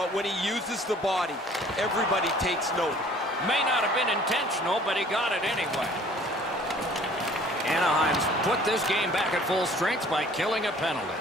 but when he uses the body, everybody takes note. May not have been intentional, but he got it anyway. Anaheim's put this game back at full strength by killing a penalty.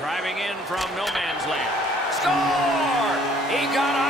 Driving in from no man's land. Score! He got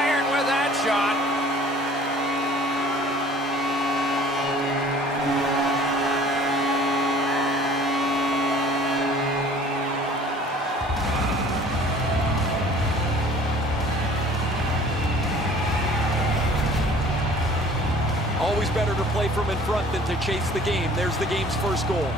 Always better to play from in front than to chase the game. There's the game's first goal.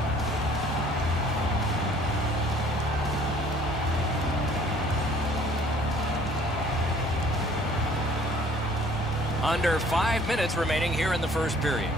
Under five minutes remaining here in the first period.